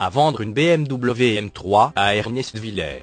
à vendre une BMW M3 à Ernest Villers.